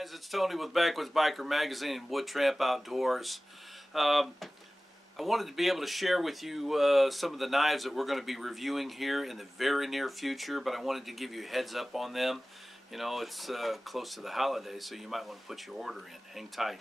guys, it's Tony with Backwoods Biker Magazine and Wood Tramp Outdoors. Um, I wanted to be able to share with you uh, some of the knives that we're going to be reviewing here in the very near future, but I wanted to give you a heads up on them. You know, it's uh, close to the holiday, so you might want to put your order in. Hang tight.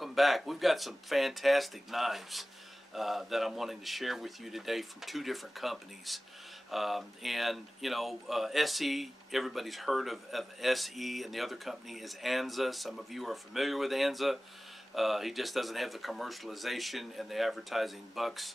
Welcome back. We've got some fantastic knives uh, that I'm wanting to share with you today from two different companies. Um, and, you know, uh, ESEE, everybody's heard of, of, ESEE, and the other company is Anza. Some of you are familiar with Anza. Uh, he just doesn't have the commercialization and the advertising bucks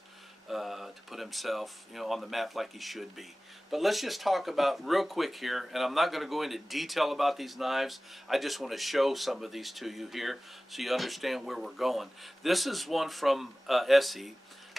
uh, to put himself, you know, on the map like he should be. But let's just talk about real quick here, and I'm not going to go into detail about these knives. I just want to show some of these to you here so you understand where we're going. This is one from uh, ESEE,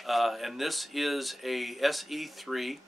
uh, and this is a ESEE-3.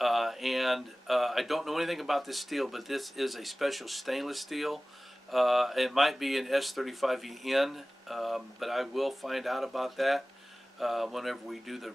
Uh, and uh, I don't know anything about this steel, but this is a special stainless steel. Uh, it might be an S35VN, um, but I will find out about that uh, whenever we do the,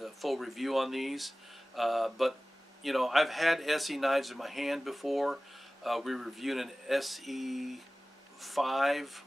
the full review on these. but you know, I've had ESEE knives in my hand before. Uh, we reviewed an ESEE-5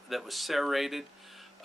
that was serrated.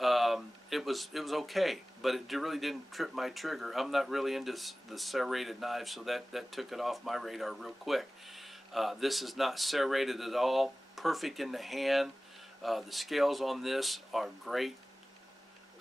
Um, it was it was okay, but it really didn't trip my trigger. I'm not really into the serrated knives, so that that took it off my radar real quick. Uh, this is not serrated at all. Perfect in the hand. Uh, the scales on this are great.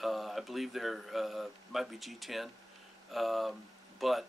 Uh, I believe they're uh, might be G10, um, but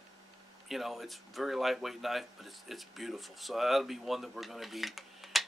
you know, it's very lightweight knife, but it's, it's beautiful. So that'll be one that we're going to be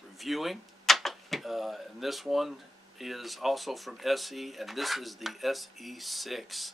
reviewing. Uh, and this one is also from ESEE, and this is the ESEE-6.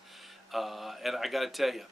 Uh, and I got to tell you,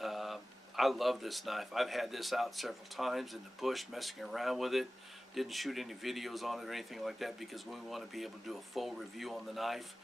uh, I love this knife. I've had this out several times in the bush, messing around with it. Didn't shoot any videos on it or anything like that because we want to be able to do a full review on the knife.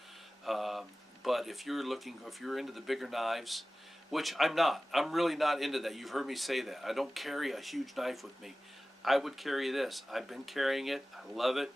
Um, but if you're looking, if you're into the bigger knives, which I'm not. I'm really not into that. You've heard me say that. I don't carry a huge knife with me. I would carry this. I've been carrying it. I love it.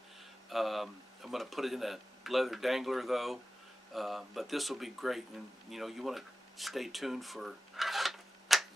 Um, I'm going to put it in a leather dangler though, uh, but this will be great. And you know, you want to stay tuned for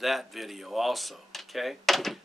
that video also. Okay,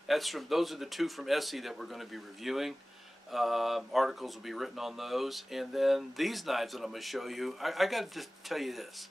that's from. Those are the two from ESEE that we're going to be reviewing. Um, articles will be written on those, and then these knives that I'm going to show you. I, I got to tell you this.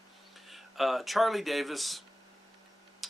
Uh, Charlie Davis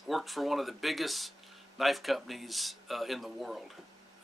worked for one of the biggest knife companies uh, in the world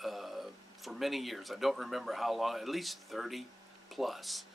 uh, for many years. I don't remember how long, at least 30 plus.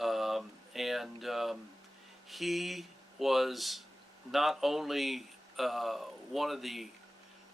Um, and um, he was not only uh, one of the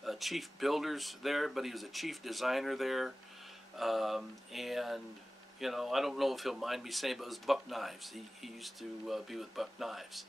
uh, chief builders there, but he was a chief designer there. Um, and, you know, I don't know if he'll mind me saying, but it was Buck Knives. He, he used to uh, be with Buck Knives.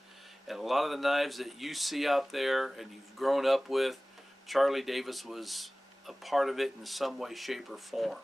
And a lot of the knives that you see out there and you've grown up with, Charlie Davis was a part of it in some way, shape, or form.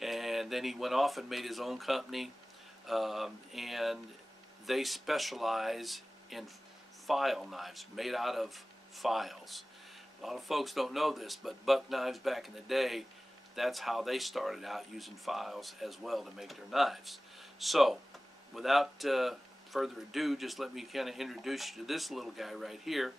And then he went off and made his own company, um, and they specialize in file knives made out of files. A lot of folks don't know this, but Buck Knives back in the day, that's how they started out using files as well to make their knives. So, without uh, further ado, just let me kind of introduce you to this little guy right here.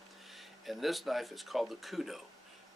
And this knife is called the Kudo.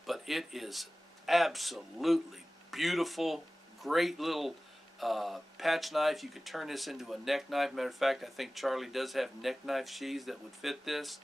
But it is absolutely beautiful, great little uh, patch knife. You could turn this into a neck knife. Matter of fact, I think Charlie does have neck knife sheaths that would fit this.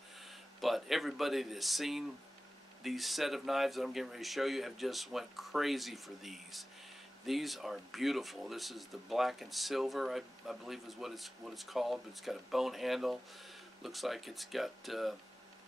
But everybody that's seen these set of knives that I'm getting ready to show you have just went crazy for these. These are beautiful. This is the black and silver, I, I believe is what it's what it's called, but it's got a bone handle. Looks like it's got, uh,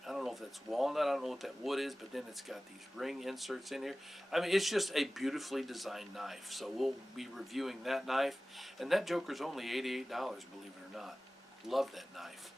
I don't know if that's walnut, I don't know what that wood is, but then it's got these ring inserts in here. I mean, it's just a beautifully designed knife. So we'll be reviewing that knife. And that Joker's only $88, believe it or not. Love that knife.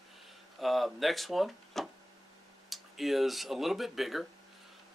Uh, next one is a little bit bigger.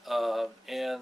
Uh, and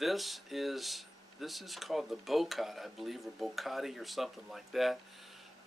this is this is called the Bocat, I believe, or Bocati or something like that.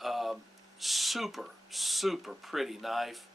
Um, super, super pretty knife.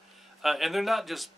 Uh, and they're not just,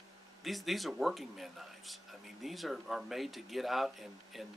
these These are working man knives. I mean, these are, are made to get out and, and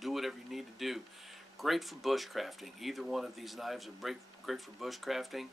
do whatever you need to do. Great for bushcrafting. Either one of these knives are great, great for bushcrafting.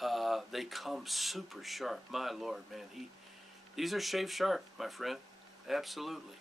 Uh, they come super sharp. My lord, man, he these are shave sharp, my friend. Absolutely.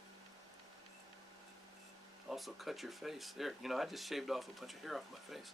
Also, cut your face there. You know, I just shaved off a bunch of hair off my face.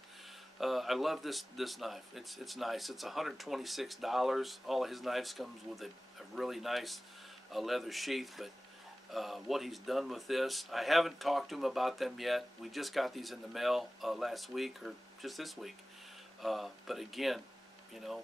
Uh, I love this this knife. It's it's nice. It's $126. All of his knives comes with a, a really nice uh, leather sheath, but uh, what he's done with this, I haven't talked to him about them yet. We just got these in the mail uh, last week or just this week. Uh, but again, you know,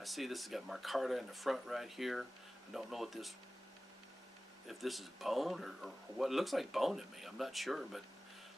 I see this has got micarta in the front right here. I don't know what this, if this is bone or, or what. Looks like bone to me. I'm not sure, but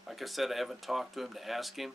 like I said, I haven't talked to him to ask him.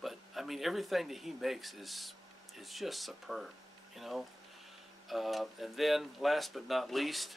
But I mean, everything that he makes is is just superb, you know. Uh, and then, last but not least,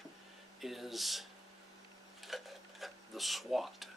is the SWAT.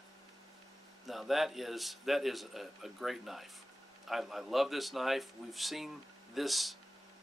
Now that is that is a, a great knife. I, I love this knife. We've seen this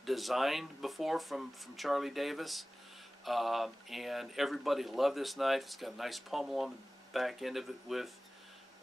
designed before from from Charlie Davis, um, and everybody loved this knife. It's got a nice pommel on the back end of it with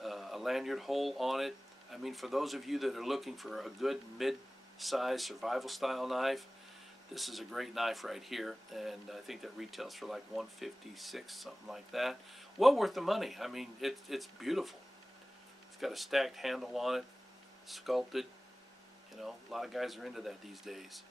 uh, a lanyard hole on it. I mean, for those of you that are looking for a good mid-size survival style knife, this is a great knife right here, and I think that retails for like 156 something like that. Well worth the money. I mean, it, it's beautiful. It's got a stacked handle on it, sculpted. You know, a lot of guys are into that these days.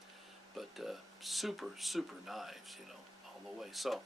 But uh, super, super knives, you know, all the way. So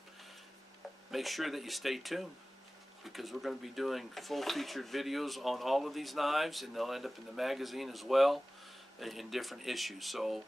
make sure that you stay tuned because we're going to be doing full featured videos on all of these knives and they'll end up in the magazine as well in different issues. So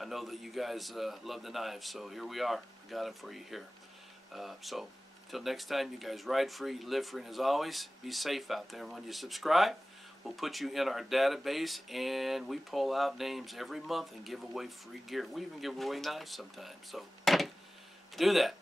I know that you guys uh, love the knives, so here we are. I got them for you here. Uh, so till next time, you guys ride free, live free, and as always, be safe out there. And when you subscribe, we'll put you in our database, and we pull out names every month and give away free gear. We even give away knives sometimes. So do that.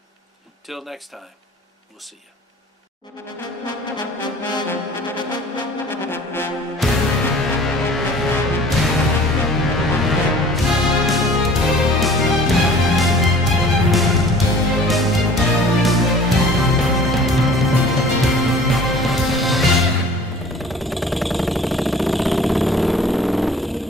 Till next time, we'll see you.